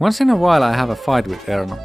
Once in a while I have a fight with Erno.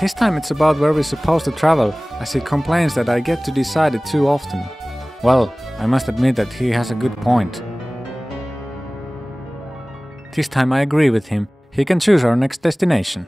This time it's about where we're supposed to travel, as he complains that I get to decide it too often. Well, I must admit that he has a good point. This time I agree with him, he can choose our next destination.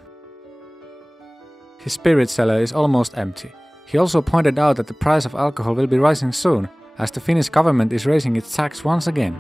His spirit cellar is almost empty. He also pointed out that the price of alcohol will be rising soon, as the Finnish government is raising its tax once again.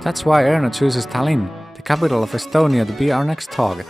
That's why Erno chooses Tallinn, capital of Estonia, to be our next target.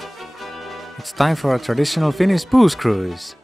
It's time for a traditional Finnish booze cruise.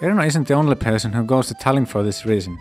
Erno isn't the only person who goes to Tallinn for this reason.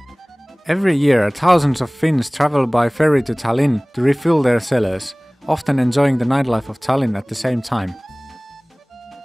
Every year, thousands of Finns travel by ferry to Tallinn to refill their cellars, often enjoying the nightlife of Tallinn at the same time.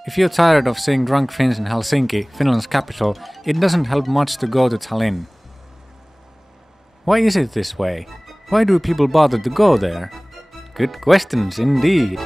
If you're tired of seeing drunk Finns in Helsinki, Finland's capital, it doesn't help much to go to Tallinn. Why is it this way? Why do people bother to go there? Good questions indeed.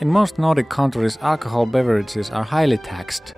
In most Nordic countries, alcohol beverages are highly taxed.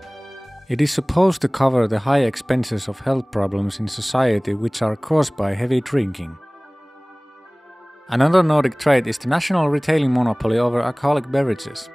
It is supposed to cover the high expenses of health problems in society which are caused by heavy drinking. Another Nordic trait is the national retailing monopoly over alcoholic beverages.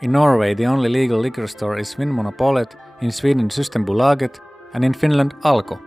In Norway, the only legal liquor store is Vinmonopolet, in Sweden Systembolaget, and in Finland Alko.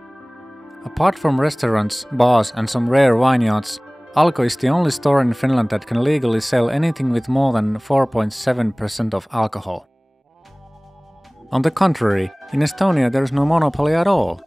Apart from restaurants, bars, and some rare vineyards, Alko is the only store in Finland that can legally sell anything with more than 4.7% of alcohol. On the contrary, in Estonia there is no monopoly at all.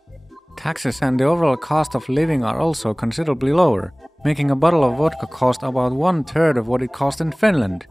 Taxes and the overall cost of living are also considerably lower, making a bottle of vodka cost about one third of what it costs in Finland.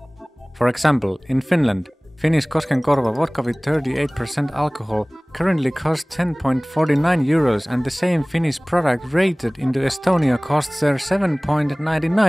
For example, in Finland, Finnish Koskenkorva vodka with 38% alcohol currently costs 10.49 euros and the same Finnish product rated into Estonia costs there 7.99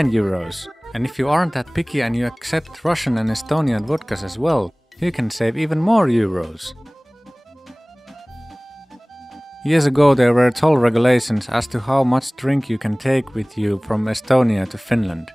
euros. And if you aren't that picky and you accept Russian and Estonian vodkas as well, you can save even more euros. Years ago there were toll regulations as to how much drink you can take with you from Estonia to Finland.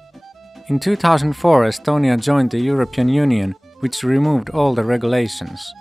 In 2004 Estonia joined the European Union which removed all the regulations.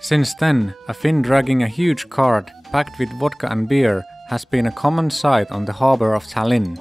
Since then, a Finn dragging a huge cart packed with vodka and beer has been a common sight on the harbour of Tallinn.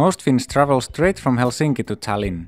Most Finns travel straight from Helsinki to Tallinn.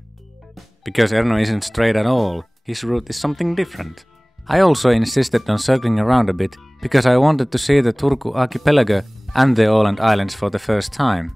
Because Erno isn't straight at all, his route is something different. I also insisted on circling around a bit because I wanted to see the Turku archipelago and the Åland Islands for the first time.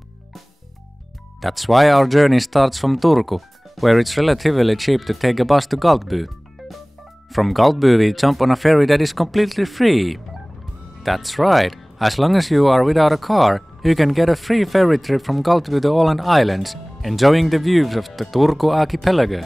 That's why our journey starts from Turku, where it's relatively cheap to take a bus to Galtby. From Galtby we jump on a ferry that is completely free. That's right, as long as you are without a car, you can get a free ferry trip from Galtby to the Åland Islands, enjoying the views of the Turku archipelago.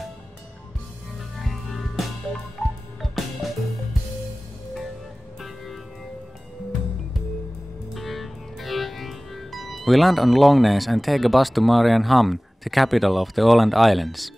We land on Långnäs and take a bus to Mariehamn, the capital of the Åland Islands.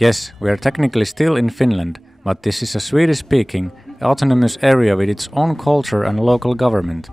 Yes, we are technically still in Finland, but this is a Swedish-speaking, autonomous area with its own culture and local government.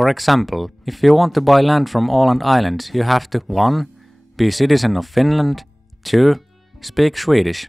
For example, if you want to buy land from Åland Islands, you have to 1. Be citizen of Finland, 2. Speak Swedish.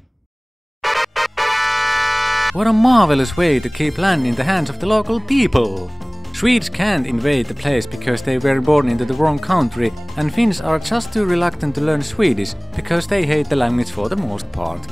What a marvelous way to keep land in the hands of the local people! Swedes can't invade the place because they were born into the wrong country, and Finns are just too reluctant to learn Swedish because they hate the language for the most part.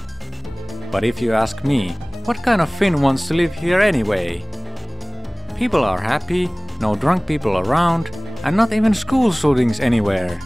But if you ask me, what kind of Finn wants to live here anyway? People are happy, no drunk people around, and not even school shootings anywhere.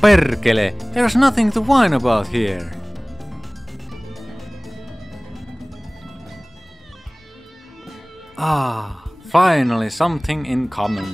Perkele, there's nothing to whine about here. Ah. Finally, something in common.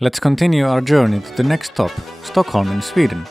Let's continue our journey to the next stop, Stockholm in Sweden.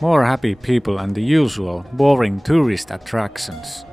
More happy people and the usual boring tourist attractions.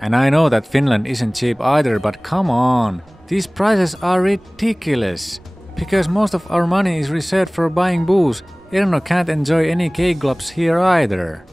And I know that Finland isn't cheap either, but come on, these prices are ridiculous. Because most of our money is reserved for buying booze, Erno can't enjoy any cake globs here either.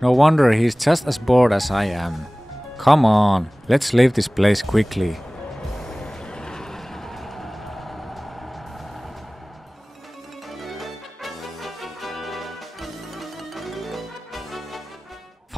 No wonder he's just as bored as I am. Come on, let's leave this place quickly.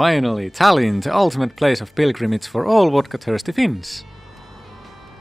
Finally, Tallinn, the ultimate place of pilgrimage for all vodka thirsty Finns.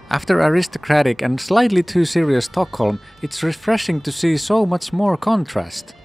After aristocratic and slightly too serious Stockholm, it's refreshing to see so much more contrast.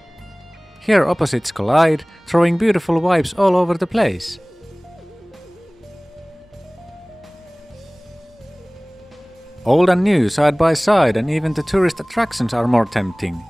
Here opposites collide, throwing beautiful vibes all over the place. Old and new side by side, and even the tourist attractions are more tempting.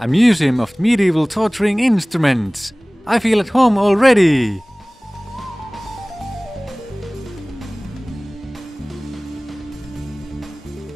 A museum of medieval torturing instruments! I feel at home already!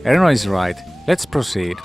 Erno is right. Let's proceed.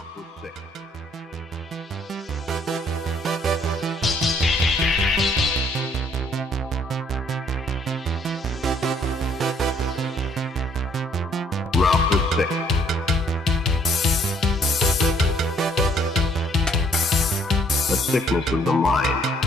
Sickness of the mind.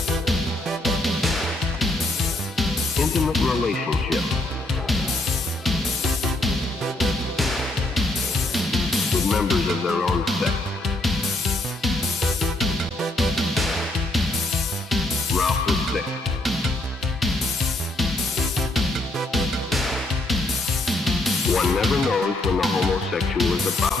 Never knows when the homosexual is about.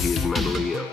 He is mentally ill.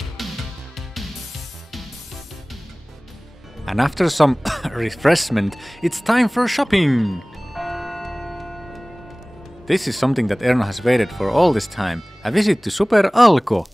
And after some refreshment, it's time for shopping! This is something that Erno has waited for all this time a visit to Super Alko!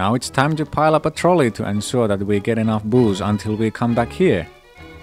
Now it's time to pile up a trolley to ensure that we get enough booze until we come back here.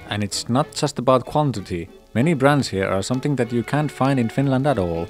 And it's not just about quantity. Many brands here are something that you can't find in Finland at all.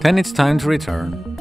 Then it's time to return.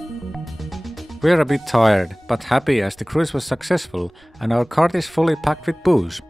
We're a bit tired, but happy as the cruise was successful and our cart is fully packed with booze.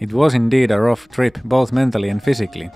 It was indeed a rough trip, both mentally and physically.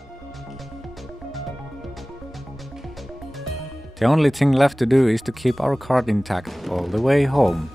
The only thing left to do is to keep our cart intact all the way home.